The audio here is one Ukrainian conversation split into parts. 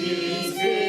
He's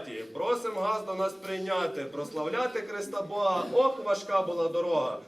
хаті. Просим газ до нас прийняти, прославляти Христа Бога. Ох, важка була дорога.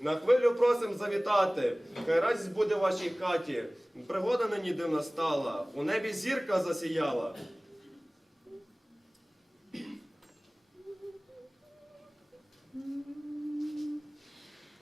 На хвилю просим завітати. Хай радість буде в вашій хаті. Пригода нині дивна стала. У небі зірка засіяла.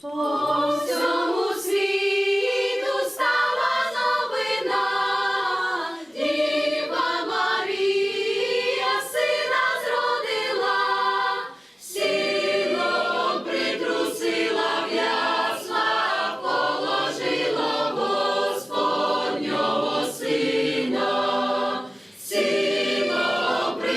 По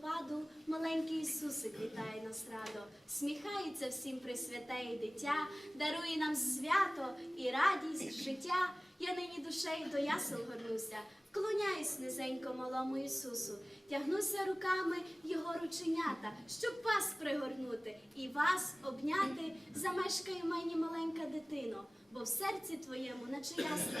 дні снігопаду, маленький Ісусик вітає нас радо, сміхається всім присвяте і дитя, дарує нам свято і радість життя. Я нині душею до ясел горнуся, вклоняюсь низенько малому Ісусу, тягнуся руками його рученята, щоб вас пригорнути і вас обняти. Замешкає в мені маленька дитино, бо в серці твоєму, наче ясна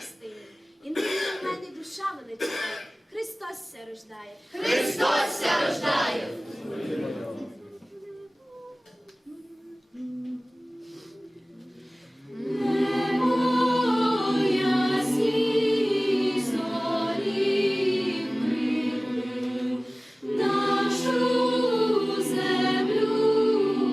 пустині. І нині в мене душа величає, Христос ся рождає. Христос ся рождає.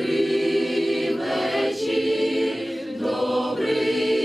Добрий вечір, добрий.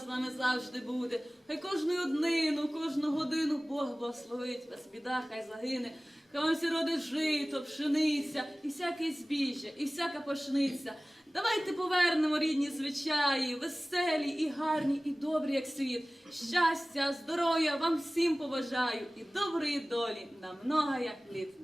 З вами завжди буде. Хай кожну днину, кожну годину Бог благословить вас, біда, хай загине. Хай вам всі родить жито, пшениця, і всяке збіжжя, і всяка пашниця. Давайте повернемо рідні звичаї, веселі і гарні, і добрі, як світ. Щастя, здоров'я вам всім побажаю і доброї долі на много як літ.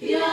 Yeah.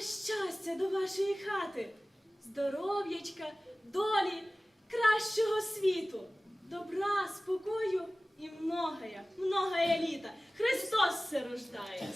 Щастя до вашої хати, здоров'ячка, долі, кращого світу, добра, спокою і многоя, многоя літа. Христос все рождає.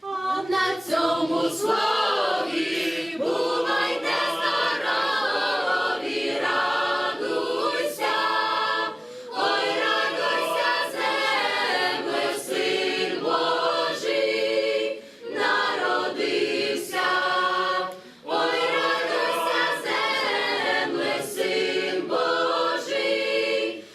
А на цьому слава